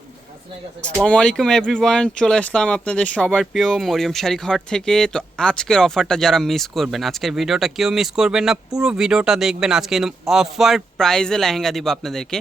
আসসালামু আলাইকুম এভরিওয়ান, চলে আসলাম আপনাদের সবার প্রিয় মরিয়ম শাড়ি ঘর থেকে। তো আজকের অফারটা যারা মিস করবেন, আজকের ভিডিওটা কেউ মিস করবেন না, পুরো ভিডিওটা দেখবেন। আজকে একদম অফার প্রাইজে লেহেঙ্গা দিব আপনাদেরকে।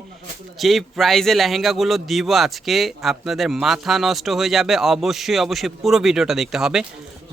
যেই প্রাইজে লেহেঙ্গাগুলো দিব আজকে, আপনাদের মাথা নষ্ট হয়ে যাবে। অবশ্যই অবশ্যই পুরো ভিডিওটা দেখতে হবে।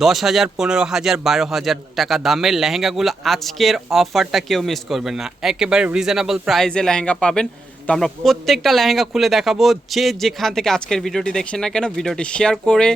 দশ হাজার, পনেরো হাজার, বারো হাজার টাকা দামের লেহেঙ্গাগুলো আজকের অফারটা কেউ মিস করবেন না। একেবারে রিজনেবল প্রাইজে লেহেঙ্গা পাবেন। তো আমরা প্রত্যেকটা লেহেঙ্গা খুলে দেখাবো। যে যেখান থেকে আজকের ভিডিওটি দেখছেন না কেন, ভিডিওটি শেয়ার করে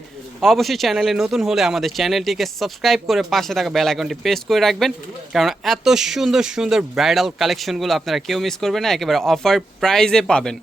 অবশ্যই চ্যানেলে নতুন হলে আমাদের চ্যানেলটিকে সাবস্ক্রাইব করে পাশে থাকা বেল আইকনটি প্রেস করে রাখবেন। কারণ এত সুন্দর সুন্দর ব্রাইডাল কালেকশনগুলো আপনারা কেউ মিস করবেন না, একেবারে অফার প্রাইজে পাবেন।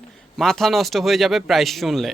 মাথা নষ্ট হয়ে যাবে প্রাইস শুনলে।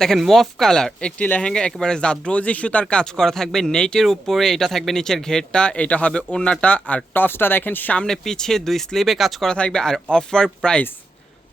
দেখেন মফ কালার একটি লেহেঙ্গা একেবারে জাদ্রোজি সুতার কাজ করা থাকবে। নেটের উপরে, এটা থাকবে নিচের ঘেরটা, এটা হবে ওড়নাটা। আর টপসটা দেখেন, সামনে পিছিয়ে দুই স্লিভে কাজ করা থাকবে। আর অফার প্রাইস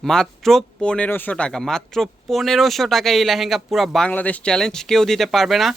মাত্র পনেরোশো টাকা, মাত্র পনেরোশো টাকা এই লেহেঙ্গা পুরো বাংলাদেশ চ্যালেঞ্জ কেউ দিতে পারবে না।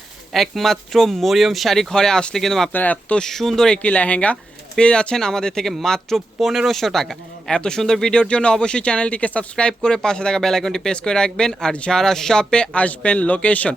একমাত্র মরিয়ম শাড়ি ঘরে আসলে কিন্তু আপনারা এত সুন্দর একটি লেহেঙ্গা পেয়ে যাচ্ছেন আমাদের থেকে মাত্র পনেরোশো টাকা। এত সুন্দর ভিডিওর জন্য অবশ্যই চ্যানেলটিকে সাবস্ক্রাইব করে পাশে থাকা বেল আইকনটি প্রেস করে রাখবেন। আর যারা শপে আসবেন location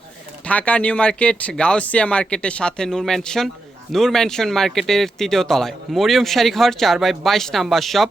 Dhaka new market Gausia মার্কেটের সাথে নূর ম্যানশন নূর ম্যানশন মার্কেটের তৃতীয় তলায়। মরিয়ম শাড়ি ঘর চার বাই বাইশ নাম্বার শপ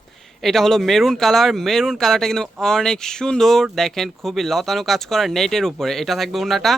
এটা হলো মেরুন কালার। মেরুন কালারটা কিন্তু অনেক সুন্দর। দেখেন খুবই লতানো কাজ করা নেটের উপরে। এটা থাকবে উন্নাটা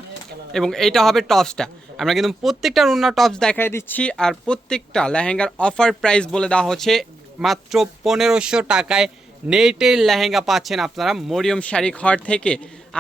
এবং এটা হবে টপসটা। আমরা কিন্তু প্রত্যেকটা উন্না টপস দেখাই দিচ্ছি আর প্রত্যেকটা লেহেঙ্গার অফার প্রাইস বলে দেওয়া হচ্ছে। মাত্র পনেরোশো টাকায় নেটের লেহেঙ্গা পাচ্ছেন আপনারা মরিয়ম শাড়ি ঘর থেকে।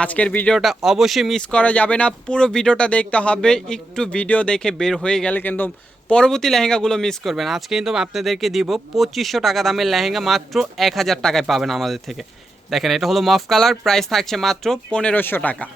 আজকের ভিডিওটা অবশ্যই মিস করা যাবে না। পুরো ভিডিওটা দেখতে হবে। একটু ভিডিও দেখে বের হয়ে গেলে কিন্তু পরবর্তী লেহেঙ্গাগুলো মিস করবেন। আজকে কিন্তু আপনাদেরকে দিব পঁচিশশো টাকা দামের লেহেঙ্গা, মাত্র এক হাজার টাকায় পাবেন আমাদের থেকে। দেখেন, এটা হলো মফ কালার প্রাইস থাকছে মাত্র পনেরোশো টাকা।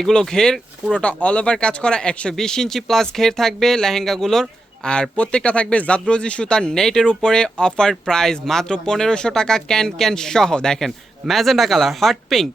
এগুলো ঘের, পুরোটা অল ওভার কাজ করা, একশো বিশ ইঞ্চি প্লাস ঘের থাকবে লেহেঙ্গাগুলোর। আর প্রত্যেকটা থাকবে জাদ্রোজি সুতার নেটের উপরে অফার প্রাইস মাত্র পনেরোশো টাকা ক্যান ক্যান সহ। দেখেন, ম্যাজেন্ডা কালার হট পিঙ্ক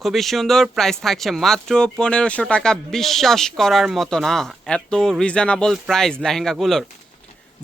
খুবই সুন্দর। প্রাইস থাকছে মাত্র পনেরোশো টাকা। বিশ্বাস করার মতো না। এত রিজনেবল প্রাইস লেহেঙ্গাগুলোর।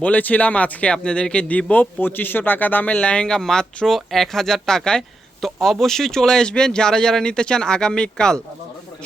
বলেছিলাম আজকে আপনাদেরকে দিব পঁচিশশো টাকা দামের লেহেঙ্গা মাত্র এক হাজার টাকায়। তো অবশ্যই চলে আসবেন যারা যারা নিতে চান আগামীকাল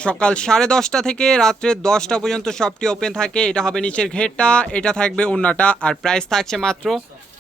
সকাল সাড়ে দশটা থেকে রাত্রে দশটা পর্যন্ত শপটি ওপেন থাকে। এটা হবে নিচের ঘেরটা, এটা থাকবে উন্নাটা। আর প্রাইস থাকছে মাত্র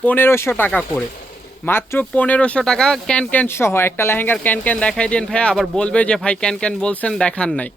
পনেরোশো টাকা করে। মাত্র পনেরোশো টাকা ক্যান ক্যান সহ। একটা লেহেঙ্গার ক্যান ক্যান দেখাই দিন ভাই আবার বলবে যে ভাই ক্যান ক্যান বলছেন, দেখান নাই।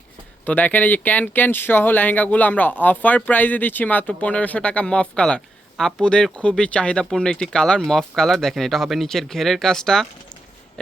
তো দেখেন এই যে ক্যান ক্যান সহ লেহেঙ্গাগুলো আমরা অফার প্রাইসে দিচ্ছি মাত্র পনেরোশো টাকা মফ কালার আপুদের খুবই চাহিদাপূর্ণ একটি কালার মফ কালার দেখেন, এটা হবে নিচের ঘেরের কাজটা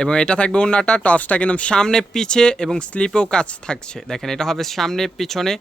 এবং এটা থাকবে ওড়নাটা, টপসটা কিন্তু সামনে পিছে এবং স্লিপেও কাজ থাকছে। দেখেন, এটা হবে সামনে, পিছনে,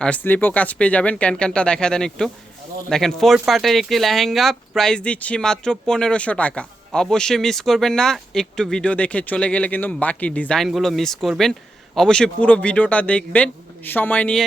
আর স্লিপও কাজ পেয়ে যাবেন। ক্যান ক্যানটা দেখা দেন একটু। দেখেন ফোর পার্টের একটি লেহেঙ্গা প্রাইস দিচ্ছি মাত্র পনেরোশো টাকা। অবশ্যই মিস করবেন না। একটু ভিডিও দেখে চলে গেলে কিন্তু বাকি ডিজাইনগুলো মিস করবেন। অবশ্যই পুরো ভিডিওটা দেখবেন, সময় নিয়ে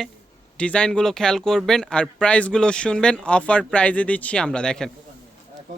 ডিজাইনগুলো খেয়াল করবেন আর প্রাইসগুলো শুনবেন। অফার প্রাইজে দিচ্ছি আমরা, দেখেন।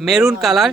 মেরুন কালার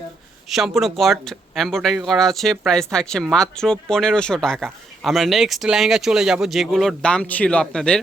সম্পূর্ণ কট এম্ব্রয়ডারি করা আছে। প্রাইস থাকছে মাত্র পনেরোশো টাকা। আমরা নেক্সট লেহেঙ্গা চলে যাব, যেগুলোর দাম ছিল আপনাদের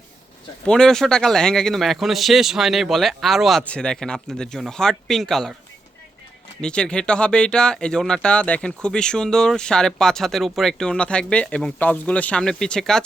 পনেরোশো টাকা লেহেঙ্গা কিন্তু এখনও শেষ হয় নাই বলে আরও আছে, দেখেন আপনাদের জন্য। হট পিঙ্ক কালার নিচের ঘেরটা হবে এটা। এই যে ওড়নাটা দেখেন খুবই সুন্দর। সাড়ে পাঁচ হাতের উপর একটি ওড়না থাকবে এবং টপসগুলোর সামনে পিছে কাজ।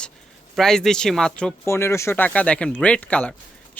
প্রাইস দিচ্ছি মাত্র পনেরোশো টাকা। দেখেন রেড কালার।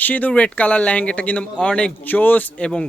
সিঁদুর রেড কালার, লেহেঙ্গাটা কিন্তু অনেক জোস এবং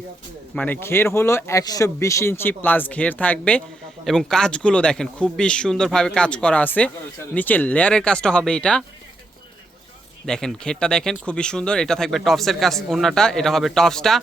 মানে ঘের হলো একশো বিশ ইঞ্চি প্লাস ঘের থাকবে এবং কাজগুলো দেখেন খুবই সুন্দরভাবে কাজ করা আছে। নিচে লেয়ারের কাজটা হবে এটা। দেখেন ঘেরটা দেখেন খুবই সুন্দর। এটা থাকবে টপসের কাজ ওড়নাটা, এটা হবে টপসটা।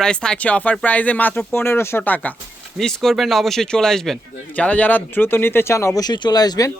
প্রাইস থাকছে অফার প্রাইসে মাত্র পনেরোশো টাকা। মিস করবেন না, অবশ্যই চলে আসবেন। যারা যারা দ্রুত নিতে চান, অবশ্যই চলে আসবেন।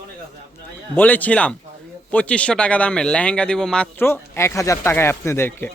বলেছিলাম, পঁচিশশো টাকা দামের লেহেঙ্গা দিব মাত্র এক হাজার টাকায় আপনাদেরকে।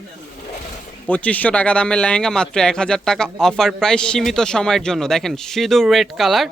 পঁচিশশো টাকা দামের লেহেঙ্গা মাত্র এক হাজার টাকা অফার প্রাইস সীমিত সময়ের জন্য। দেখেন, সিঁদুর রেড কালার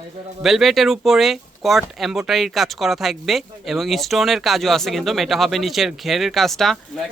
ভেলভেটের উপরে কট এম্ব্রয়ডারির কাজ করা থাকবে এবং স্টোনের কাজও আছে কিন্তু, এটা হবে নিচের ঘেরের কাজটা।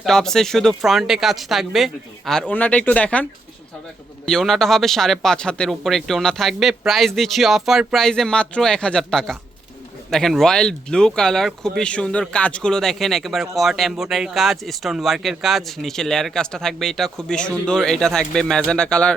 টপসে শুধু ফ্রন্টে কাজ থাকবে। আর ওনাটা একটু দেখান। ওনাটা হবে সাড়ে পাঁচ হাতের উপরে একটি ওনা থাকবে। প্রাইস দিচ্ছি, অফার প্রাইসে মাত্র এক হাজার টাকা। দেখেন, রয়্যাল ব্লু কালার, খুবই সুন্দর কাজগুলো দেখেন, একেবারে কট এম্ব্রয়ডারি কাজ, স্টোন ওয়ার্কের কাজ, নিচে লেয়ারের কাজটা থাকবে এটা, খুবই সুন্দর, এটা থাকবে ম্যাজেন্ডা কালার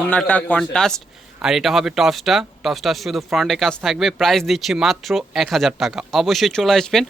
ওনাটা কন্ট্রাস্ট, আর এটা হবে টপসটা টপসটা শুধু ফ্রন্টে কাজ থাকবে, প্রাইস দিচ্ছি মাত্র এক হাজার টাকা। অবশ্যই চলে আসবেন,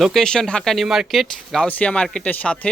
location Dhaka new market, Gausia মার্কেটের সাথে।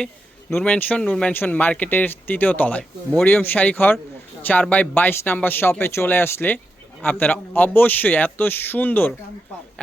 নুরমেনশন নুরমেনশন মার্কেটের তৃতীয় তলায়। মরিয়ম শাড়িঘর চার বাই বাইশ নাম্বার শপে চলে আসলে আপনারা অবশ্যই এত সুন্দর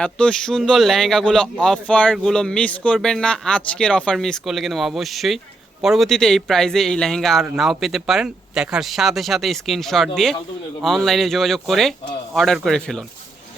এত সুন্দর লেহেঙ্গাগুলো, অফারগুলো মিস করবেন না। আজকের অফার মিস করলে কিন্তু অবশ্যই পরবর্তীতে এই প্রাইজে এই লেহেঙ্গা আর নাও পেতে পারেন। দেখার সাথে সাথে স্ক্রিনশট দিয়ে অনলাইনে যোগাযোগ করে অর্ডার করে ফেলুন।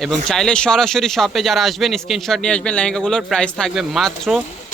এবং চাইলে সরাসরি শপে যারা আসবেন, স্ক্রিনশট নিয়ে আসবেন লেহেঙ্গাগুলোর, প্রাইস থাকবে মাত্র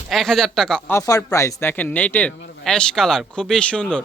এক হাজার টাকা অফার প্রাইস। দেখেন নেটের অ্যাশ কালার, খুবই সুন্দর।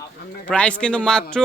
প্রাইস কিন্তু মাত্র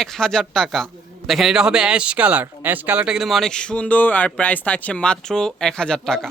এক হাজার টাকা। দেখেন, এটা হবে অ্যাশ কালার। অ্যাশ কালারটা কিন্তু অনেক সুন্দর আর প্রাইস থাকছে মাত্র এক হাজার টাকা।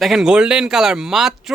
দেখেন, গোল্ডেন কালার, মাত্র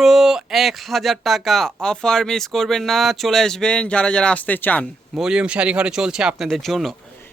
এক হাজার টাকা। অফার মিস করবেন না, চলে আসবেন যারা যারা আসতে চান। মরিয়ম শাড়ি ঘরে চলছে আপনাদের জন্য।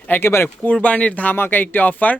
একেবারে কুরবানির ধামাকা একটি অফার।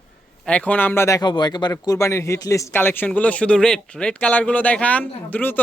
এখন আমরা দেখাবো, একেবারে কুরবানির হিট লিস্ট কালেকশনগুলো শুধু রেড রেড কালারগুলো দেখান, দ্রুত।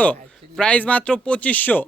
প্রাইস মাত্র পঁচিশশো।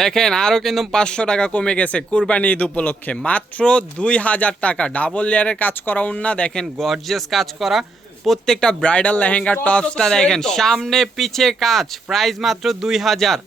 দেখেন আরও কিন্তু পাঁচশো টাকা কমে গেছে কুরবানি ঈদ উপলক্ষে। মাত্র দুই হাজার টাকা। ডাবল লেয়ারের কাজ করা না দেখেন গর্জিয়াস কাজ করা। প্রত্যেকটা ব্রাইডাল লেহেঙ্গার টপসটা দেখেন, সামনে পিছে কাজ প্রাইস মাত্র দুই হাজার।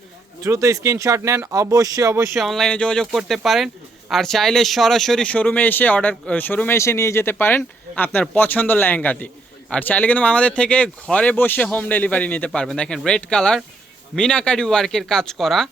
দ্রুত স্ক্রিনশট নেন, অবশ্যই অবশ্যই অনলাইনে যোগাযোগ করতে পারেন। আর চাইলে সরাসরি শোরুমে এসে অর্ডার শোরুমে এসে নিয়ে যেতে পারেন। আপনার পছন্দ লেহেঙ্গাটি। আর চাইলে কিন্তু আমাদের থেকে ঘরে বসে হোম ডেলিভারি নিতে পারবেন। দেখেন রেড কালার মিনাকারি ওয়ার্কের কাজ করা।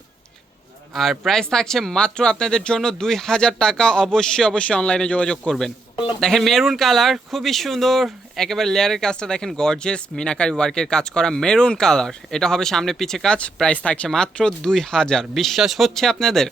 আর প্রাইস থাকছে মাত্র আপনাদের জন্য দুই হাজার টাকা। অবশ্যই অবশ্যই অনলাইনে যোগাযোগ করবেন। দেখেন মেরুন কালার খুবই সুন্দর। একেবারে লেয়ারের কাজটা দেখেন গর্জেস মিনাকারি ওয়ার্কের কাজ করা মেরুন কালার এটা হবে সামনে পিছে কাজ। প্রাইস থাকছে মাত্র দুই হাজার। বিশ্বাস হচ্ছে আপনাদের?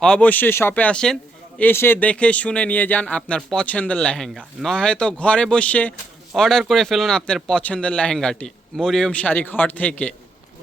অবশ্যই শপে আসেন। এসে দেখে শুনে নিয়ে যান আপনার পছন্দের লেহেঙ্গা। নয়তো ঘরে বসে অর্ডার করে ফেলুন আপনার পছন্দের লেহেঙ্গাটি। মরিয়ম শাড়ি ঘর থেকে।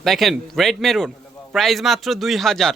দেখেন রেড মেরুন প্রাইস মাত্র দুই হাজার।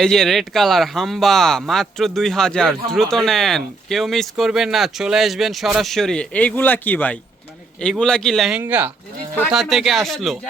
এই যে রেড কালার হাম্বা মাত্র দুই হাজার। দ্রুত নেন। কেউ মিস করবেন না চলে আসবেন সরাসরি। এইগুলা কি ভাই? এইগুলা কি লেহেঙ্গা? কোথা থেকে আসলো?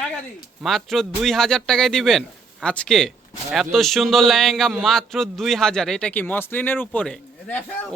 মাত্র দুই হাজার টাকায় দিবেন আজকে। এত সুন্দর লেহেঙ্গা মাত্র দুই হাজার এটা কি মসলিনের উপরে?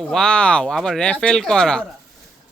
ওয়াও আবার রেফেল করা।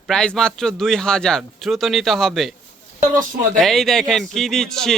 প্রাইস মাত্র দুই হাজার দ্রুত নিতে হবে। এই দেখেন কি দিচ্ছি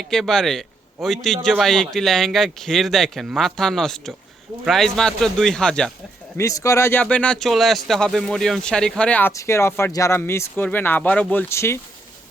একেবারে ঐতিহ্যবাহী একটি লেহেঙ্গা ঘের দেখেন মাথা নষ্ট। প্রাইস মাত্র দুই হাজার। মিস করা যাবে না চলে আসতে হবে মরিয়ম শাড়ি ঘরে আজকের অফার যারা মিস করবেন আবারও বলছি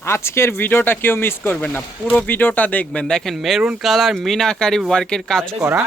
আজকের ভিডিওটা কেউ মিস করবেন না। পুরো ভিডিওটা দেখবেন। দেখেন মেরুন কালার মিনাকারি ওয়ার্কের কাজ করা।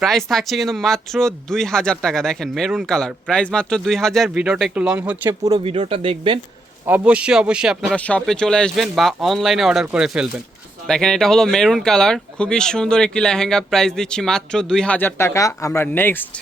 প্রাইস থাকছে কিন্তু মাত্র দুই হাজার টাকা। দেখেন মেরুন কালার প্রাইস মাত্র দুই হাজার। ভিডিওটা একটু লং হচ্ছে। পুরো ভিডিওটা দেখবেন। অবশ্যই অবশ্যই আপনারা শপে চলে আসবেন বা অনলাইনে অর্ডার করে ফেলবেন। দেখেন এটা হলো মেরুন কালার খুবই সুন্দর একটি লেহেঙ্গা। প্রাইস দিচ্ছি মাত্র দুই হাজার টাকা। আমরা নেক্সট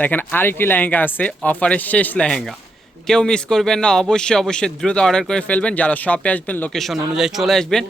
দেখেন আরেকটি লেহেঙ্গা আছে। অফারের শেষ লেহেঙ্গা। কেউ মিস করবেন না, অবশ্যই অবশ্যই দ্রুত অর্ডার করে ফেলবেন। যারা শপে আসবেন লোকেশন অনুযায়ী চলে আসবেন।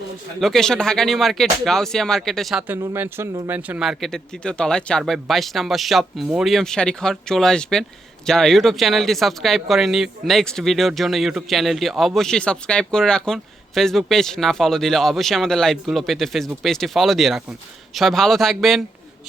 Location Dhaka new market Gausia মার্কেটের সাথে নূর ম্যানশন নূর ম্যানশন মার্কেটের তৃতীয় তলায় চার বাই বাইশ নাম্বার শপ মরিয়ম শাড়িঘর চলে আসবেন। যারা ইউটিউব চ্যানেলটি সাবস্ক্রাইব করেননি নেক্সট ভিডিওর জন্য ইউটিউব চ্যানেলটি অবশ্যই সাবস্ক্রাইব করে রাখুন। ফেসবুক পেজ না ফলো দিলে অবশ্যই আমাদের লাইভগুলো পেতে ফেসবুক পেজটি ফলো দিয়ে রাখুন। সবাই ভালো থাকবেন,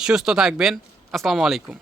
সুস্থ থাকবেন। আসসালামু আলাইকুম।